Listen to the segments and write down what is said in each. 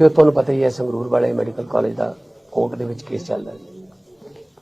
ਤੇ ਤੁਹਾਨੂੰ ਪਤਾ ਹੀ ਹੈ ਸੰਗਰੂਰ ਵਾਲੇ ਮੈਡੀਕਲ ਕਾਲਜ ਦਾ ਕੋਰਟ ਦੇ ਵਿੱਚ ਕੇਸ ਚੱਲਦਾ ਹੈ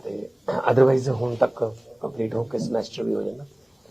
ਤੇ ਅਦਰਵਾਈਜ਼ ਹੁਣ ਤੱਕ ਕੰਪਲੀਟ ਹੋ ਕੇ ਸਮੈਸਟਰ ਵੀ ਹੋ ਜਾਂਦਾ।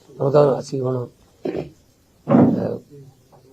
ਉਹਦਾ ਅਸੀਂ ਹੁਣ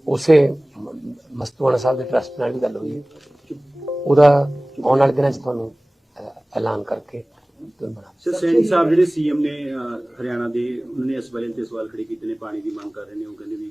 ਉਸੇ ਮਸਤੂਆਣਾ ਸਾਹਿਬ ਦੇ ਟਰਸਟ ਨਾਲ ਵੀ ਗੱਲ ਹੋਈ ਹੈ। ਉਹਦਾ ਆਉਣ ਵਾਲੇ ਦਿਨਾਂ 'ਚ ਤੁਹਾਨੂੰ ਐਲਾਨ ਕਰਕੇ ਸਰ ਸੈਣੀ ਸਾਹਿਬ ਜਿਹੜੇ ਸੀਐਮ ਨੇ ਹਰਿਆਣਾ ਦੇ ਉਹਨਾਂ ਨੇ ਇਸ ਬਾਰੇ ਤੇ ਸਵਾਲ ਖੜੇ ਕੀਤੇ ਨੇ ਪਾਣੀ ਦੀ ਮੰਗ ਕਰ ਰਹੇ ਨੇ ਉਹ ਕਹਿੰਦੇ ਵੀ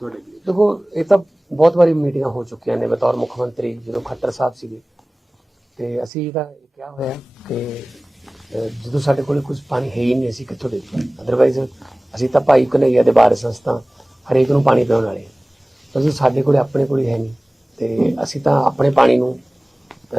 ਤੁਹਾਡੇ ਕੀ ਦੇਖੋ ਇਹ ਤਾਂ ਬਹੁਤ ਵਾਰੀ ਮੀਟਿੰਗਾਂ ਹੋ ਚੁੱਕੀਆਂ ਨੇ ਬਤੌਰ ਮੁੱਖ ਮੰਤਰੀ ਜਦੋਂ ਖੱਟਰ ਸਾਹਿਬ ਸੀਗੇ ਤੇ ਅਸੀਂ ਇਹਦਾ ਕਿਹਾ ਹੋਇਆ ਕਿ ਜਦੋਂ ਸਾਡੇ ਕੋਲ ਕੁਝ ਪਾਣੀ ਹੈ ਹੀ ਨਹੀਂ ਅਸੀਂ ਕਿੱਥੋਂ ਦੇ ਅਦਰਵਾਈਜ਼ ਅਸੀਂ ਤਾਂ ਭਾਈ ਕਨਈਆ ਦੇ ਬਾਰੇ ਸੰਸਥਾ ਹਰੇਕ ਨੂੰ ਪਾਣੀ ਪਿਆਉਣ ਵਾਲੇ ਹਾਂ ਤਾਂ ਜਦੋਂ ਸਾਡੇ ਕੋਲੇ ਆਪਣੇ ਕੋਲ ਹੈ ਨਹੀਂ ਤੇ ਅਸੀਂ ਤਾਂ ਆਪਣੇ ਪਾਣੀ ਨੂੰ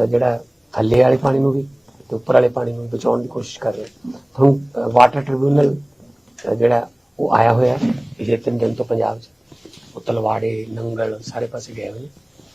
ਜਿਹੜਾ ਥੱਲੇ ਵਾਲੇ ਪਾਣੀ ਨੂੰ ਵੀ ਤੇ ਉੱਪਰ ਵਾਲੇ ਪਾਣੀ ਨੂੰ ਵੀ ਬਚਾਉਣ ਦੀ ਕੋਸ਼ਿਸ਼ ਕਰ ਰਹੇ ਹਾਂ ਹੁਣ ਵਾਟਰ ਟ੍ਰਿਬਿਊਨਲ ਜਿਹੜਾ ਉਹ ਆਇਆ ਹੋਇਆ ਪਿਛਲੇ ਤਿੰਨ ਦਿਨ ਤੋਂ ਪੰਜਾਬ 'ਚ ਉਹ ਤਲਵਾੜੇ ਨੰਗਲ ਸਾਰੇ ਪਾਸੇ ਗਏ ਹੋਏ ਨੇ।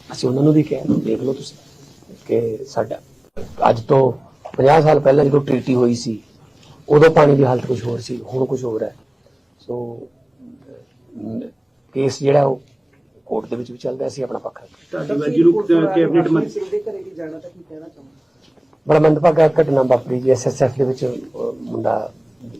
ਅਸੀਂ ਉਹਨਾਂ ਨੂੰ ਵੀ ਕਿਹਾ ਦੇਖ ਲਓ ਤੁਸੀਂ ਕਿ ਸਾਡਾ ਅੱਜ ਤੋਂ 50 ਸਾਲ ਪਹਿਲਾਂ ਜਦੋਂ ਟ੍ਰੀਟੀ ਹੋਈ ਸੀ ਉਦੋਂ ਪਾਣੀ ਦੀ ਹਾਲਤ ਕੁਝ ਹੋਰ ਸੀ ਹੁਣ ਕੁਝ ਹੋਰ ਹੈ। ਸੋ ਕੇਸ ਜਿਹੜਾ ਉਹ ਕੋਰਟ ਦੇ ਵਿੱਚ ਵੀ ਚੱਲਦਾ ਅਸੀਂ ਆਪਣਾ ਪੱਖ ਤੁਹਾਡੀ ਵਰਜੀ ਨੂੰ ਕੈਬਨਿਟ ਮੰਤਰੀ ਦੇ ਘਰੇ ਵੀ ਜਾਣਾ ਤਾਂ ਕੀ ਕਹਿਣਾ ਚਾਹੁੰਦਾ ਬੜਾ ਮੰਦਭਾਗਾ ਘਟਨਾ ਵਾਪਰੀ ਜੀ ਐਸਐਸਐਫ ਦੇ ਵਿੱਚ ਮੁੰਡਾ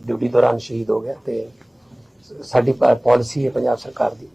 ਡਿਊਟੀ ਦੌਰਾਨ ਸ਼ਹੀਦ ਹੋ ਗਿਆ ਤੇ ਸਾਡੀ ਪਾਲਿਸੀ ਹੈ ਪੰਜਾਬ ਸਰਕਾਰ ਦੀ।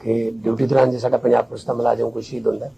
ਕਿ ਡਿਊਟੀ ਦੌਰਾਨ ਜੇ ਸਾਡਾ ਪੰਜਾਬ ਪੁਲਿਸ ਦਾ ਮੁਲਾਜ਼ਮ ਕੋਈ ਸ਼ਹੀਦ ਹੁੰਦਾ,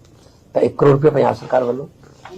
ਤਾਂ 1 ਕਰੋੜ ਰੁਪਏ ਪੰਜਾਬ ਸਰਕਾਰ ਵੱਲੋਂ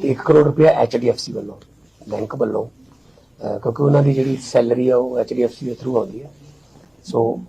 ਤੇ 1 ਕਰੋੜ ਰੁਪਏ ਐਚਡੀਐਫਸੀ ਵੱਲੋਂ, ਬੈਂਕ ਵੱਲੋਂ ਕਿਉਂਕਿ ਉਹਨਾਂ ਦੀ ਜਿਹੜੀ ਸੈਲਰੀ ਆ ਉਹ ਐਚਡੀਐਫਸੀ ਦੇ ਥਰੂ ਆਉਂਦੀ ਹੈ ਸੋ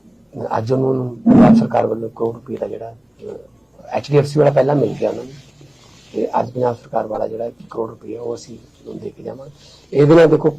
ਅੱਜ ਉਹਨੂੰ ਨੂੰ ਪੰਜਾਬ ਸਰਕਾਰ ਵੱਲੋਂ ਕਰੋੜ ਰੁਪਏ ਦਾ ਜਿਹੜਾ ਐਚਡੀਐਫਸੀ ਵਾਲਾ ਪਹਿਲਾਂ ਮਿਲ ਗਿਆ ਉਹਨਾਂ ਨੂੰ। ਤੇ ਅੱਜ ਪੰਜਾਬ ਸਰਕਾਰ ਵਾਲਾ ਜਿਹੜਾ 1 ਕਰੋੜ ਰੁਪਏ ਉਹ ਅਸੀਂ ਉਹਨੂੰ ਦੇ ਕੇ ਜਾਵਾਂਗੇ ਇਹਦੇ ਨਾਲ ਦੇਖੋ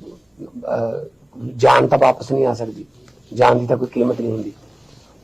ਜਾਨ ਤਾਂ ਵਾਪਸ ਨਹੀਂ ਆ ਸਕਦੀ। ਜਾਨ ਦੀ ਤਾਂ ਕੋਈ ਕੀਮਤ ਨਹੀਂ ਹੁੰਦੀ।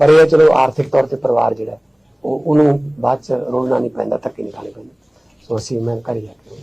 ਪਰ ਇਹ ਚਲੋ ਆਰਥਿਕ ਤੌਰ ਤੇ ਪਰਿਵਾਰ ਜਿਹੜਾ ਉਹ ਉਹਨੂੰ ਬਾਅਦ ਚ ਰੋਣਾ ਨਹੀਂ ਪੈਂਦਾ ਧੱਕੇ ਨਹੀਂ ਖਾਣੇ ਪੈਂਦੇ। ਸੋ ਅਸੀਂ ਮੈਂ ਘਰ ਜਾ ਕੇ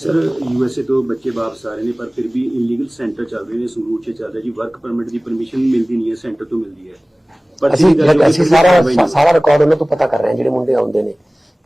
ਸਰ ਯੂਐਸਏ ਤੋਂ ਬੱਚੇ ਵਾਪਸ ਆ ਰਹੇ ਨੇ ਪਰ ਫਿਰ ਵੀ ਇਲੀਗਲ ਸੈਂਟਰ ਚੱਲ ਰਹੇ ਨੇ ਸੰਗਰੂਰ 'ਚ ਚੱਲ ਰਿਹਾ ਜੀ। ਵਰਕ ਪਰਮਿਟ ਦੀ ਪਰਮਿਸ਼ਨ ਮਿਲਦੀ ਨਹੀਂ ਹੈ ਸੈਂਟਰ ਤੋਂ ਮਿਲਦੀ ਹੈ। ਪਰ ਅਸੀਂ ਅਸੀਂ ਸਾਰਾ। ਸਾਰਾ ਰਿਕਾਰਡ ਉਹਨਾਂ ਤੋਂ ਪਤਾ ਕਰ ਰਹੇ ਹਾਂ ਜਿਹੜੇ ਮੁੰਡੇ ਆਉਂਦੇ ਨੇ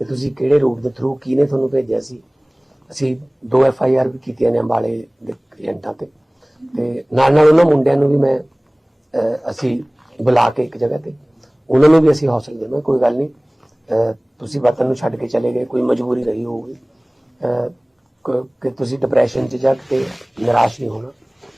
ਕਿ ਤੁਸੀਂ ਕਿਹੜੇ ਰੂਟ ਦੇ ਥਰੂ ਕਿਹਨੇ ਤੁਹਾਨੂੰ ਭੇਜਿਆ ਸੀ। ਅਸੀਂ ਦੋ ਐਫ ਆਈ ਆਰ ਵੀ ਕੀਤੀਆਂ ਨੇ ਅੰਬਾਲੇ ਦੇ ਏਜੰਟਾਂ ਤੇ। ਤੇ ਨਾਲ ਨਾਲ ਉਹਨਾਂ ਮੁੰਡਿਆਂ ਨੂੰ ਵੀ ਮੈਂ ਅਸੀਂ ਬੁਲਾ ਕੇ ਇੱਕ ਜਗ੍ਹਾ ਤੇ। ਉਹਨਾਂ ਨੂੰ ਵੀ ਅਸੀਂ ਹੌਸਲਾ ਦੇਵਾਂ ਕੋਈ ਗੱਲ ਨਹੀਂ। ਤੁਸੀਂ ਵਤਨ ਨੂੰ ਛੱਡ ਕੇ ਚਲੇ ਗਏ, ਕੋਈ ਮਜਬੂਰੀ ਰਹੀ ਹੋਊਗੀ। ਕਿ ਤੁਸੀਂ ਡਿਪਰੈਸ਼ਨ 'ਚ ਜਾ ਕੇ ਨਿਰਾਸ਼ ਨਹੀਂ ਹੋਣਾ।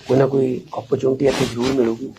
ਕੋਈ ਨਾ ਕੋਈ ਓਪਰਚੁਨਿਟੀ ਇੱਥੇ ਜ਼ਰੂਰ ਮਿਲੂਗੀ।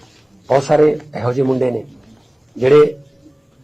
ਬਹੁਤ ਸਾਰੇ ਇਹੋ ਜਿਹੇ ਮੁੰਡੇ ਨੇ, ਜਿਹੜੇ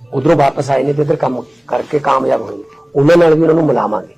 ਉਧਰੋਂ ਵਾਪਸ ਆਏ ਨੇ ਤੇ ਇੱਧਰ ਕੰਮ ਕਰਕੇ ਕਾਮਯਾਬ ਹੋਏ ਨੇ। ਉਹਨਾਂ ਨਾਲ ਵੀ ਉਹਨਾਂ ਨੂੰ ਮਿਲਾਵਾਂਗੇ।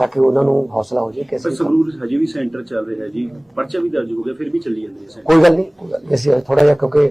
ਤਾਂ ਕਿ ਉਹਨਾਂ ਨੂੰ ਹੌਸਲਾ ਹੋ ਜਾਏ ਕਿ ਪਰ ਅਸੀਂ ਸੰਗਰੂਰ ਹਜੇ ਵੀ ਸੈਂਟਰ ਚੱਲ ਰਿਹਾ ਜੀ ਪਰਚਾ ਵੀ ਦਰਜ ਹੋ ਗਿਆ ਫਿਰ ਵੀ ਚੱਲੀ ਜਾਂਦੇ ਸੈਂਟਰ ਕੋਈ ਗੱਲ ਨਹੀਂ ਕੋਈ ਗੱਲ ਨਹੀਂ। ਅਸੀਂ ਥੋੜਾ ਜਿਹਾ ਕਿਉਂਕਿ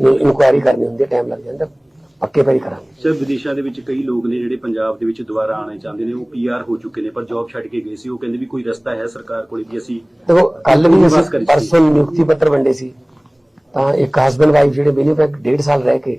ਇਨਕੁਆਇਰੀ ਕਰਨੀ ਹੁੰਦੀ ਹੈ ਟਾਈਮ ਲੱਗ ਜਾਂਦਾ ਪੱਕੇ ਪੈਰੀ ਕਰਾਂਗੇ ਸਰ ਵਿਦੇਸ਼ਾਂ ਦੇ ਵਿੱਚ ਕਈ ਲੋਕ ਨੇ ਜਿਹੜੇ ਪੰਜਾਬ ਦੇ ਵਿੱਚ ਦੁਬਾਰਾ ਆਉਣਾ ਚਾਹੁੰਦੇ ਨੇ ਉਹ ਪੀਆਰ ਹੋ ਚੁੱਕੇ ਨੇ ਪਰ ਜੌਬ ਛੱਡ ਕੇ ਗਏ ਸੀ ਉਹ ਕਹਿੰਦੇ ਵੀ ਕੋਈ ਰਸਤਾ ਹੈ ਸਰਕਾਰ ਕੋਲ ਵੀ ਅਸੀਂ ਦੇਖੋ ਕੱਲ ਵੀ ਬਸ ਅਸੀਂ ਕਰੀ ਸੀ। ਪਰਸੋਂ ਨਿਯੁਕਤੀ ਪੱਤਰ ਵੰਡੇ ਸੀ ਤਾਂ ਇੱਕ ਹਸਬੰਡ ਵਾਈਫ ਜਿਹੜੇ ਵਿਨੀਪੈਗ ਡੇਢ ਸਾਲ ਰਹਿ ਕੇ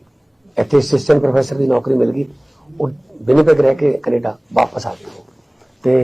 ਇੱਥੇ ਅਸਿਸਟੈਂਟ ਪ੍ਰੋਫੈਸਰ ਦੀ ਨੌਕਰੀ ਮਿਲ ਗਈ ਉਹ ਵਿਨੀਪੈਗ ਰਹਿ ਕੇ ਕੈਨੇਡਾ ਵਾਪਸ ਆ ਗਏ ਉਹ। ਤੇ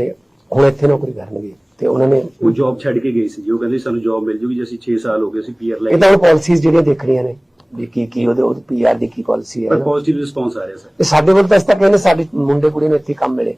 ਹੁਣ ਇੱਥੇ ਨੌਕਰੀ ਕਰਨਗੇ ਤੇ ਉਹਨਾਂ ਨੇ ਉਹ ਜੌਬ ਛੱਡ ਕੇ ਗਏ ਸੀ ਜੀ। ਉਹ ਕਹਿੰਦੇ ਸਾਨੂੰ ਜੌਬ ਮਿਲ ਜੂਗੀ ਜੇ ਅਸੀਂ 6 ਸਾਲ ਹੋ ਗਏ ਅਸੀਂ ਪੀਆਰ ਲੈ ਇਹ ਤਾਂ ਹੁਣ ਪਾਲਿਸੀਜ਼ ਜਿਹੜੀਆਂ ਦੇਖਣੀਆਂ ਨੇ ਵੀ ਕੀ ਕੀ ਉਹਦੇ ਉਹਦੇ ਪੀਆਰ ਦੀ ਕੀ ਪਾਲਿਸੀ ਹੈ ਪਰ। ਪੋਜ਼ਿਟਿਵ ਰਿਸਪੌਂਸ ਆ ਰਿਹਾ ਸਰ। ਸਾਡੇ ਕੋਲ ਤਾਂ ਇਸ ਤੱਕ ਕਹਿੰਦੇ ਸਾਡੇ ਮੁੰਡੇ ਕੁੜੀ ਨੂੰ ਇੱਥੇ ਕੰਮ ਮਿਲੇ।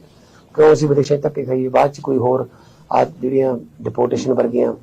ਕਿਉਂ ਅਸੀਂ ਵਿਦੇਸ਼ਾਂ ਧੱਕੇ ਖਾਈਏ? ਬਾਅਦ ਚ ਕੋਈ ਹੋਰ ਆ ਜਿਹੜੀਆਂ ਡਿਪੋਰਟੇਸ਼ਨ ਵਰਗੀਆਂ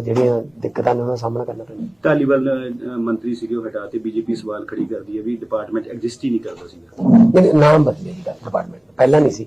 ਜਿਹੜੀਆਂ ਦਿੱਕਤਾਂ ਨੇ ਉਹਨਾਂ ਦਾ ਸਾਹਮਣਾ ਕਰਨਾ ਪੈਂਦਾ ਅਹ, ਮੰਤਰੀ ਸੀਗੇ ਉਹ ਹਟਾ ਤੇ ਬੀਜੇਪੀ ਸਵਾਲ ਖੜੀ ਕਰਦੀ ਹੈ ਵੀ ਡਿਪਾਰਟਮੈਂਟ ਐਗਜ਼ਿਸਟ ਹੀ ਨਹੀਂ ਕਰਦਾ ਸੀਗਾ। ਨਹੀਂ ਨਾਮ ਬਦਲਿਆ ਜੀ ਡਿਪਾਰਟਮੈਂਟ ਪਹਿਲਾਂ ਨਹੀਂ ਸੀ।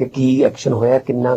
ਕਿ ਕੀ ਐਕਸ਼ਨ ਹੋਇਆ ਕਿੰਨਾ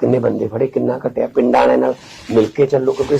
ਕਿੰਨੇ ਬੰਦੇ ਫੜੇ ਕਿੰਨਾ ਘਟਿਆ ਪਿੰਡਾਂ ਵਾਲਿਆਂ ਨਾਲ ਮਿਲ ਕੇ ਚੱਲੋ ਕਿਉਂਕਿ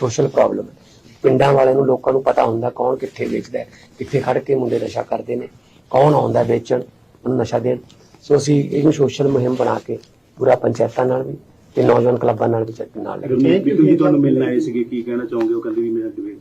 ਸੋਸ਼ਲ ਪ੍ਰੋਬਲਮ ਹੈ। ਪਿੰਡਾਂ ਵਾਲਿਆਂ ਨੂੰ ਲੋਕਾਂ ਨੂੰ ਪਤਾ ਹੁੰਦਾ ਕੌਣ ਕਿੱਥੇ ਵੇਚਦਾ ਕਿੱਥੇ ਖੜ ਕੇ ਮੁੰਡੇ ਨਸ਼ਾ ਕਰਦੇ ਨੇ ਕੌਣ ਆਉਂਦਾ ਵੇਚਣ ਉਹਨੂੰ ਨਸ਼ਾ ਦੇਣ। ਸੋ ਅਸੀਂ ਇਹਨੂੰ ਸੋਸ਼ਲ ਮੁਹਿੰਮ ਬਣਾ ਕੇ ਪੂਰਾ ਪੰਚਾਇਤਾਂ ਨਾਲ ਵੀ ਤੇ ਨੌਜਵਾਨ ਕਲੱਬਾਂ ਨਾਲ ਵੀ ਚੱਕ ਨਾਲ ਲੈ ਕੇ ਗੁਰਮੀਤ ਬਿੱਟੂ ਜੀ ਤੁਹਾਨੂੰ ਮਿਲਣ ਆਏ ਸੀਗੇ ਕੀ ਕਹਿਣਾ ਚਾਹੋਗੇ? ਉਹ ਕਹਿੰਦੇ ਵੀ ਮੇਰਾ ਡਿਬੇਟ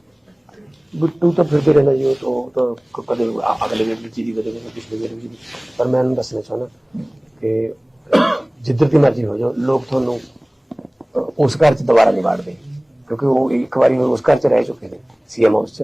ਗੁੱਟੂ ਤਾਂ ਫਿਰਦੇ ਰਹਿੰਦਾ ਜੀ ਉਹ ਤਾਂ ਕਦੇ ਅਗਲੇ ਵੇਲੇ ਦੀ ਕਦੇ ਪਿਛਲੇ ਵੇਲੇ ਦੀ ਪਰ ਮੈਂ ਉਹਨੂੰ ਦੱਸਣਾ ਚਾਹੁੰਦਾ ਕਿ ਜਿੱਧਰ ਦੀ ਮਰਜ਼ੀ ਹੋ ਜਾਓ, ਲੋਕ ਤੁਹਾਨੂੰ ਉਸ ਘਰ 'ਚ ਦੁਬਾਰਾ ਨਹੀਂ ਵਾੜਦੇ, ਕਿਉਂਕਿ ਉਹ ਇੱਕ ਵਾਰੀ ਉਸ ਘਰ 'ਚ ਰਹਿ ਚੁੱਕੇ ਨੇ ਸੀਐਮ ਹਾਊਸ 'ਚ।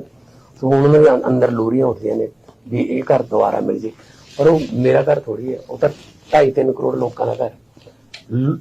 ਸੋ ਉਹਨਾਂ ਦੇ ਅੰਦਰ ਲੋਰੀਆਂ ਉੱਠਦੀਆਂ ਨੇ ਵੀ ਇਹ ਘਰ ਦੁਬਾਰਾ ਮਿਲ ਜੇ। ਪਰ ਉਹ ਮੇਰਾ ਘਰ ਥੋੜੀ ਹੈ, ਉਹ ਤਾਂ 2.5 ਕਰੋੜ ਲੋਕਾਂ ਦਾ ਘਰ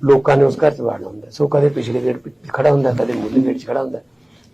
ਲੋਕਾਂ ਨੇ ਉਸ ਘਰ 'ਚ ਵਾੜਨਾ ਹੁੰਦਾ ਸੋ ਕਦੇ ਪਿਛਲੇ ਗੇਟ 'ਤੇ ਖੜਾ ਹੁੰਦਾ, ਕਦੇ ਮੁੱਢਲੇ ਗੇਟ 'ਚ ਖੜਾ ਹੁੰਦਾ,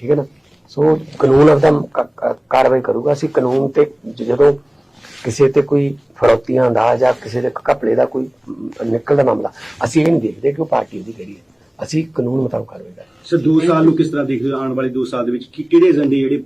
ਠੀਕ ਹੈ ਨਾ? ਸੋ ਕਾਨੂੰਨ ਆਪਦਾ ਕਾਰਵਾਈ ਕਰੂਗਾ। ਅਸੀਂ ਕਾਨੂੰਨ ਤੇ ਜਦੋਂ ਕਿਸੇ ਤੇ ਕੋਈ ਫਰੌਤੀਆਂ ਦਾ ਜਾਂ ਕਿਸੇ ਦੇ ਘਪਲੇ ਦਾ ਕੋਈ ਨਿਕਲਦਾ ਮਾਮਲਾ ਅਸੀਂ ਇਹ ਨਹੀਂ ਦੇਖਦੇ ਕਿ ਉਹ ਪਾਰਟੀ ਦੀ ਕਿਹੜੀ ਹੈ। ਅਸੀਂ ਕਾਨੂੰਨ ਮੁਤਾਬਕ ਕਾਰਵਾਈ ਕਰਦੇ ਹਾਂ। ਸਰ 2 ਸਾਲ ਨੂੰ ਕਿਸ ਤਰ੍ਹਾਂ ਦੇਖਦੇ ਆਉਣ ਵਾਲੇ 2 ਸਾਲ ਦੇ ਵਿੱਚ ਕਿ ਕਿਹੜੇ ਏਜੰਡੇ ਜਿਹੜੇ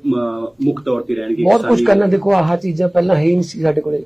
ਮੁੱਖ ਤੌਰ ਤੇ ਰਹਿਣਗੇ? ਬਹੁਤ ਕੁਝ ਕਰਨਾ ਦੇਖੋ ਆਹ ਚੀਜ਼ਾਂ ਪਹਿਲਾਂ ਹੈ ਹੀ ਨਹੀਂ ਸੀ ਸਾਡੇ ਕੋਲੇ।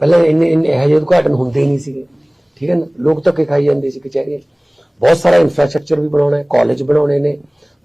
ਪਹਿਲਾਂ ਇੰਨੇ ਇੰਨੇ ਇਹੋ ਜਿਹੇ ਉਦਘਾਟਨ ਹੁੰਦੇ ਹੀ ਨਹੀਂ ਸੀਗੇ। ਠੀਕ ਹੈ ਨਾ? ਲੋਕ ਧੱਕੇ ਖਾਈ ਜਾਂਦੇ ਸੀ ਕਚਹਿਰੀਆਂ। ਬਹੁਤ ਸਾਰਾ ਇਨਫਰਾਸਟ੍ਰਕਚਰ ਵੀ ਬਣਾਉਣਾ ਹੈ ਕਾਲਜ ਬਣਾਉਣੇ ਨੇ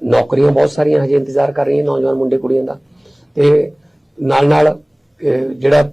ਨੌਕਰੀਆਂ ਬਹੁਤ ਸਾਰੀਆਂ ਹਜੇ ਇੰਤਜ਼ਾਰ ਕਰ ਰਹੀਆਂ ਨੌਜਵਾਨ ਮੁੰਡੇ ਕੁੜੀਆਂ ਦਾ। ਤੇ ਨਾਲ ਨਾਲ ਜਿਹੜਾ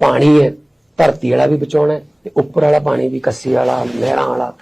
ਪਾਣੀ ਹੈ, ਧਰਤੀ ਵਾਲਾ ਵੀ ਬਚਾਉਣਾ ਹੈ ਤੇ ਉੱਪਰ ਵਾਲਾ ਪਾਣੀ ਵੀ, ਕੱਸੀ ਵਾਲਾ, ਨਹਿਰਾਂ ਵਾਲਾ,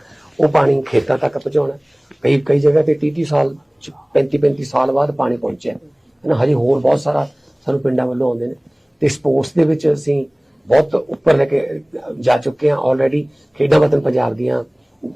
ਉਹ ਪਾਣੀ ਖੇਤਾਂ ਤੱਕ ਪਹੁੰਚਾਉਣਾ ਕਈ ਕਈ ਜਗ੍ਹਾ ਤੇ 30 30 ਸਾਲ 35 35 ਸਾਲ ਬਾਅਦ ਪਾਣੀ ਪਹੁੰਚਿਆ ਹੈ। ਨਾ ਹਜੇ ਹੋਰ ਬਹੁਤ ਸਾਰਾ ਸਾਨੂੰ ਪਿੰਡਾਂ ਵੱਲੋਂ ਆਉਂਦੇ ਨੇ। ਤੇ ਸਪੋਰਟਸ ਦੇ ਵਿੱਚ ਅਸੀਂ ਬਹੁਤ ਉੱਪਰ ਲੈ ਕੇ ਜਾ ਚੁੱਕੇ ਹਾਂ ਆਲਰੇਡੀ ਖੇਡਾਂ ਵਤਨ ਪੰਜਾਬ ਦੀਆਂ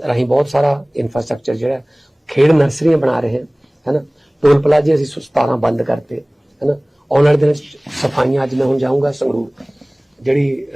ਰਾਹੀਂ ਬਹੁਤ ਸਾਰਾ ਇਨਫਰਾਸਟ੍ਰਕਚਰ ਜਿਹੜਾ ਖੇਡ ਨਰਸਰੀਆਂ ਬਣਾ ਰਹੇ ਹਾਂ ਹੈ ਨਾ ਟੋਲ ਪਲਾਜ਼ੇ ਅਸੀਂ 17 ਬੰਦ ਕਰਤੇ ਹੈ ਨਾ ਆਉਣ ਵਾਲੇ ਦਿਨਾਂ 'ਚ ਸਫਾਈਆਂ ਅੱਜ ਮੈਂ ਹੁਣ ਜਾਊਂਗਾ ਸੰਗਰੂਰ। ਜਿਹੜੀ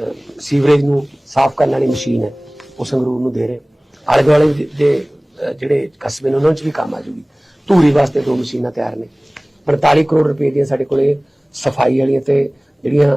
ਸੀਵਰੇਜ ਨੂੰ ਸਾਫ਼ ਕਰਨ ਵਾਲੀ ਮਸ਼ੀਨ ਹੈ ਉਹ ਸੰਗਰੂਰ ਨੂੰ ਦੇ ਰਹੇ। ਆਲੇ ਦੁਆਲੇ ਦੇ- ਜਿਹੜੇ ਕਸਬੇ ਨੇ ਉਹਨਾਂ 'ਚ ਵੀ ਕੰਮ ਆ ਜੂਗੀ। ਧੂਰੀ ਵਾਸਤੇ ਦੋ ਮਸ਼ੀਨਾਂ ਤਿਆਰ ਨੇ। 45 ਕਰੋੜ ਰੁਪਏ ਦੀਆਂ ਸਾਡੇ ਕੋਲੇ ਸਫ਼ਾਈ ਵਾਲੀਆਂ ਤੇ ਜਿਹੜੀਆਂ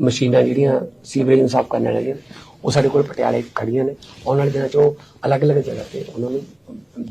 ਮਸ਼ੀਨਾਂ ਜਿਹੜੀਆਂ ਸੀਵਰੇਜ ਨੂੰ ਸਾਫ਼ ਕਰਨ ਵਾਲੀਆਂ ਉਹ ਸਾਡੇ ਕੋਲ ਪਟਿਆਲੇ ਖੜੀਆਂ ਨੇ। ਆਉਣ ਵਾਲੇ ਦਿਨਾਂ 'ਚ ਉਹ ਅਲੱਗ-ਅਲੱਗ ਜਗ੍ਹਾ ਤੇ ਉਹਨਾਂ ਨੂੰ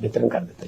ਵਿਤਰਨ ਕਰ ਦਿੱਤਾ.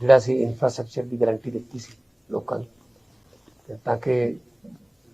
ਜਿਹੜਾ ਅਸੀਂ ਇਨਫਰਾਸਟ੍ਰਕਚਰ ਦੀ ਗਾਰੰਟੀ ਦਿੱਤੀ ਸੀ ਲੋਕਾਂ ਨੂੰ ਤਾਂ ਕਿ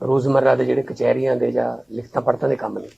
ਰੋਜ਼ਮਰਰਾ ਦੇ ਜਿਹੜੇ ਕਚਹਿਰੀਆਂ ਦੇ ਜਾਂ ਲਿਖਤਾਂ ਪੜਤਾਂ ਦੇ ਕੰਮ ਨੇ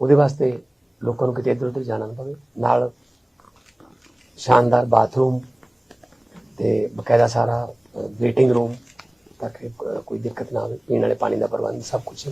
ਉਹਦੇ ਵਾਸਤੇ ਲੋਕਾਂ ਨੂੰ ਕਿਤੇ ਇੱਧਰ ਉੱਧਰ ਜਾਣਾ ਨਾ ਪਵੇ। ਨਾਲ ਸ਼ਾਨਦਾਰ ਬਾਥਰੂਮ ਤੇ ਬਕਾਇਦਾ ਸਾਰਾ ਵੇਟਿੰਗ ਰੂਮ ਤਾਂ ਕਿ ਕੋਈ ਦਿੱਕਤ ਨਾ ਆਵੇ। ਪੀਣ ਵਾਲੇ ਪਾਣੀ ਦਾ ਪ੍ਰਬੰਧ ਸਭ ਕੁਝ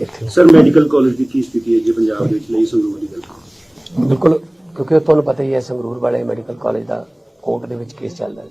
ਇੱਥੇ। ਸਰ ਮੈਡੀਕਲ ਕਾਲਜ ਦੀ ਕੀ ਸਥਿਤੀ ਹੈ ਜੀ ਪੰਜਾਬ ਦੇ ਵਿੱਚ? ਲਈ ਸੰਗਰੂਰ ਦੀ ਗੱਲ ਬਿਲਕੁਲ ਕਿਉਂਕਿ ਤੁਹਾਨੂੰ ਪਤਾ ਹੀ ਹੈ ਸੰਗਰੂਰ ਵਾਲੇ ਮੈਡੀਕਲ ਕਾਲਜ ਦਾ ਕੋਰਟ ਦੇ ਵਿੱਚ ਕੇਸ ਚੱਲਦਾ ਹੈ।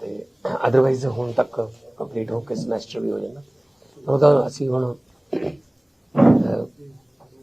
ਤੇ ਅਦਰਵਾਈਜ਼ ਹੁਣ ਤੱਕ ਕੰਪਲੀਟ ਹੋ ਕੇ ਸਮੈਸਟਰ ਵੀ ਹੋ ਜਾਂਦਾ। ਉਹਦਾ ਅਸੀਂ ਹੁਣ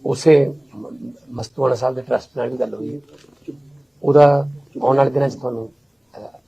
ਉਸੇ ਮਸਤੂਆਣਾ ਸਾਹਿਬ ਦੇ ਟਰਸਟ ਨਾਲ ਵੀ ਗੱਲ ਹੋਈ ਹੈ। ਉਹਦਾ ਆਉਣ ਵਾਲੇ ਦਿਨਾਂ 'ਚ ਤੁਹਾਨੂੰ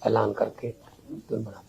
ਐਲਾਨ ਕਰਕੇ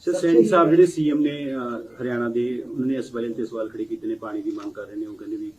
ਸਰ ਸੈਣੀ ਸਾਹਿਬ ਜਿਹੜੇ ਸੀਐਮ ਨੇ ਹਰਿਆਣਾ ਦੇ ਉਹਨਾਂ ਨੇ ਇਸ ਬਾਰੇ ਤੇ ਸਵਾਲ ਖੜੇ ਕੀਤੇ ਨੇ ਪਾਣੀ ਦੀ ਮੰਗ ਕਰ ਰਹੇ ਨੇ ਉਹ ਕਹਿੰਦੇ ਵੀ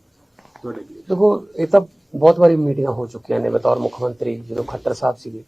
ਤੁਹਾਡੇ ਕੀ ਦੇਖੋ ਇਹ ਤਾਂ ਬਹੁਤ ਵਾਰੀ ਮੀਟਿੰਗਾਂ ਹੋ ਚੁੱਕੀਆਂ ਨੇ ਬਤੌਰ ਮੁੱਖ ਮੰਤਰੀ ਜਦੋਂ ਖੱਟਰ ਸਾਹਿਬ ਸੀਗੇ।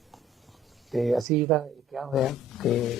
ਤੇ ਅਸੀਂ ਇਹਦਾ ਇਹ ਕਿਹਾ ਹੋਇਆ ਕਿ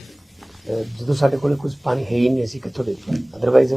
ਜਦੋਂ ਸਾਡੇ ਕੋਲ ਕੁਝ ਪਾਣੀ ਹੈ ਹੀ ਨਹੀਂ ਅਸੀਂ ਕਿੱਥੋਂ ਦੇ ਅਦਰਵਾਈਜ਼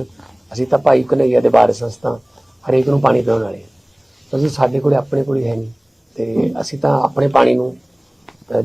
ਅਸੀਂ ਤਾਂ ਭਾਈ ਕਨਈਆ ਦੇ ਬਾਰੇ ਸੰਸਥਾ ਹਰੇਕ ਨੂੰ ਪਾਣੀ ਪਿਆਉਣ ਵਾਲੇ ਹਾਂ। ਤਾਂ ਸਾਡੇ ਕੋਲੇ ਆਪਣੇ ਕੋਲੇ ਹੈ ਨਹੀਂ, ਤੇ ਅਸੀਂ ਤਾਂ ਆਪਣੇ ਪਾਣੀ ਨੂੰ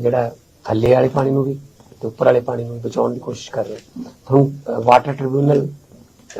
ਜਿਹੜਾ ਥੱਲੇ ਵਾਲੇ ਪਾਣੀ ਨੂੰ ਵੀ ਤੇ ਉੱਪਰ ਵਾਲੇ ਪਾਣੀ ਨੂੰ ਬਚਾਉਣ ਦੀ ਕੋਸ਼ਿਸ਼ ਕਰ ਰਹੇ ਤੁਹਾਨੂੰ ਵਾਟਰ ਟ੍ਰਿਬਿਊਨਲ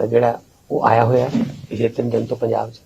ਜਿਹੜਾ ਉਹ ਆਇਆ ਹੋਇਆ ਪਿਛਲੇ ਤਿੰਨ ਦਿਨ ਤੋਂ ਪੰਜਾਬ 'ਚ।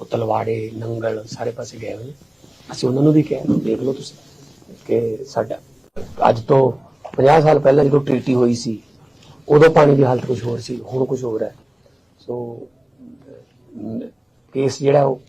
ਉਹ ਤਲਵਾੜੇ, ਨੰਗਲ ਸਾਰੇ ਪਾਸੇ ਗਏ ਹੋਏ ਨੇ। ਅਸੀਂ ਉਹਨਾਂ ਨੂੰ ਵੀ ਕਿਹਾ, ਦੇਖ ਲਓ ਤੁਸੀਂ, ਕਿ ਸਾਡਾ ਅੱਜ ਤੋਂ 50 ਸਾਲ ਪਹਿਲਾਂ ਜਦੋਂ ਟ੍ਰੀਟੀ ਹੋਈ ਸੀ ਉਦੋਂ ਪਾਣੀ ਦੀ ਹਾਲਤ ਕੁਝ ਹੋਰ ਸੀ ਹੁਣ ਕੁਝ ਹੋਰ ਹੈ। ਸੋ ਕੇਸ ਜਿਹੜਾ ਉਹ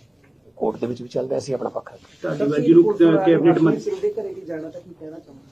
ਕੋਰਟ ਦੇ ਵਿੱਚ ਵੀ ਚੱਲਦਾ ਅਸੀਂ ਆਪਣਾ ਪੱਖ ਰੱਖਾਂਗੇ ਤੁਹਾਡੀ ਵਾਜੀ ਨੂੰ ਕੈਬਨਿਟ ਮੰਤਰੀ ਸਿੰਘ ਦੇ ਘਰੇ ਵੀ ਜਾਣਾ ਤਾਂ ਕੀ ਕਹਿਣਾ ਚਾਹੁੰਦਾ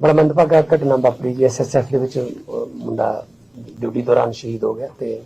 ਬੜਾ ਮੰਦਭਾਗਾ ਘਟਨਾ ਵਾਪਰੀ ਜੀ ਐਸਐਸਐਫ ਦੇ ਵਿੱਚ ਮੁੰਡਾ ਡਿਊਟੀ ਦੌਰਾਨ ਸ਼ਹੀਦ ਹੋ ਗਿਆ ਤੇ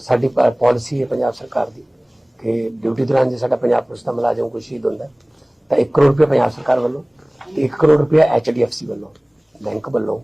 ਸਾਡੀ ਪਾਲਿਸੀ ਹੈ ਪੰਜਾਬ ਸਰਕਾਰ ਦੀ ਕਿ ਡਿਊਟੀ ਦੌਰਾਨ ਜੇ ਸਾਡਾ ਪੰਜਾਬ ਪੁਲਿਸ ਦਾ ਮੁਲਾਜ਼ਮ ਕੋਈ ਸ਼ਹੀਦ ਹੁੰਦਾ ਤਾਂ 1 ਕਰੋੜ ਰੁਪਏ ਪੰਜਾਬ ਸਰਕਾਰ ਵੱਲੋਂ ਤੇ 1 ਕਰੋੜ ਰੁਪਏ ਐਚਡੀਐਫਸੀ ਵੱਲੋਂ ਬੈਂਕ ਵੱਲੋਂ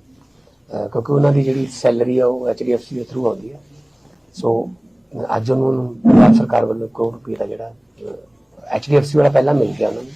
ਕਿਉਂਕਿ ਉਹਨਾਂ ਦੀ ਜਿਹੜੀ ਸੈਲਰੀ ਆ ਉਹ ਐਚਡੀਐਫਸੀ ਦੇ ਥਰੂ ਆਉਂਦੀ ਹੈ ਸੋ ਅੱਜ ਉਹਨਾਂ ਨੂੰ ਪੰਜਾਬ ਸਰਕਾਰ ਵੱਲੋਂ ਕਰੋੜ ਰੁਪਏ ਦਾ ਜਿਹੜਾ ਐਚਡੀਐਫਸੀ ਵਾਲਾ ਪਹਿਲਾਂ ਮਿਲ ਗਿਆ ਉਹਨਾਂ ਨੂੰ।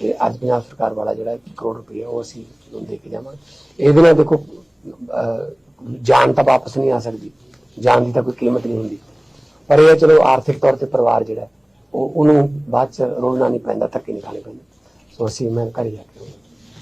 ਤੇ ਅੱਜ ਪੰਜਾਬ ਸਰਕਾਰ ਵਾਲਾ ਜਿਹੜਾ 1 ਕਰੋੜ ਰੁਪਏ ਉਹ ਅਸੀਂ ਉਹਨੂੰ ਦੇ ਕੇ ਜਾਵਾਂਗੇ ਇਹਦੇ ਨਾਲ ਦੇਖੋ ਅਹ, ਜਾਨ ਤਾਂ ਵਾਪਸ ਨਹੀਂ ਆ ਸਕਦੀ। ਜਾਨ ਦੀ ਤਾਂ ਕੋਈ ਕੀਮਤ ਨਹੀਂ ਹੁੰਦੀ। ਪਰ ਇਹ ਹੈ ਚਲੋ ਆਰਥਿਕ ਤੌਰ ਤੇ ਪਰਿਵਾਰ ਜਿਹੜਾ ਉਹ ਉਹਨੂੰ ਬਾਅਦ ਚ ਰੋਣਾ ਨਹੀਂ ਪੈਂਦਾ ਧੱਕੇ ਨਹੀਂ ਖਾਣੇ ਪੈਂਦੇ। ਸੋ ਅਸੀਂ ਮੈਂ ਘਰ ਹੀ ਜਾ ਕੇ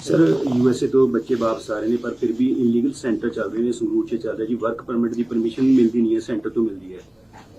ਸਰ ਯੂਐਸਏ ਤੋਂ ਬੱਚੇ ਵਾਪਸ ਆ ਰਹੇ ਨੇ ਪਰ ਫਿਰ ਵੀ ਇਲੀਗਲ ਸੈਂਟਰ ਚੱਲ ਰਹੇ ਨੇ ਸੰਗਰੂਰ 'ਚ ਚੱਲ ਰਿਹਾ ਜੀ। ਵਰਕ ਪਰਮਿਟ ਦੀ ਪਰਮਿਸ਼ਨ ਮਿਲਦੀ ਨਹੀਂ ਹੈ ਸੈਂਟਰ ਤੋਂ ਮਿਲਦੀ ਹੈ।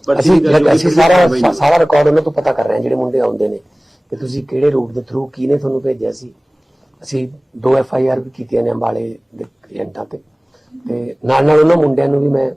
ਪਰ ਅਸੀਂ ਸਾਰਾ। ਸਾਰਾ ਰਿਕਾਰਡ ਉਹਨਾਂ ਤੋਂ ਪਤਾ ਕਰ ਰਹੇ ਹਾਂ ਜਿਹੜੇ ਮੁੰਡੇ ਆਉਂਦੇ ਨੇ ਕਿ ਤੁਸੀਂ ਕਿਹੜੇ ਰੂਟ ਦੇ ਥਰੂ ਕਿਹਨੇ ਤੁਹਾਨੂੰ ਭੇਜਿਆ ਸੀ। ਅਸੀਂ ਦੋ ਐਫ ਆਈ ਆਰ ਵੀ ਕੀਤੀਆਂ ਨੇ ਅੰਬਾਲੇ ਦੇ ਏਜੰਟਾਂ ਤੇ। ਤੇ ਨਾਲ ਨਾਲ ਉਹਨਾਂ ਮੁੰਡਿਆਂ ਨੂੰ ਵੀ ਮੈਂ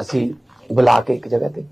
ਅਸੀਂ ਬੁਲਾ ਕੇ ਇੱਕ ਜਗ੍ਹਾ ਤੇ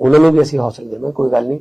ਉਹਨਾਂ ਨੂੰ ਵੀ ਅਸੀਂ ਹੌਸਲਾ ਦੇਵਾਂ ਕੋਈ ਗੱਲ ਨਹੀਂ।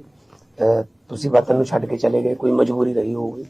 ਤੁਸੀਂ ਵਤਨ ਨੂੰ ਛੱਡ ਕੇ ਚਲੇ ਗਏ ਕੋਈ ਮਜਬੂਰੀ ਰਹੀ ਹੋਊਗੀ।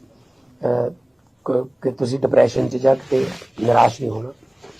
ਕਿ ਤੁਸੀਂ ਡਿਪਰੈਸ਼ਨ 'ਚ ਜਾ ਕੇ ਨਿਰਾਸ਼ ਨਹੀਂ ਹੋਣਾ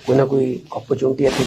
ਕੋਈ ਨਾ ਕੋਈ ਓਪਰਚੁਨਿਟੀ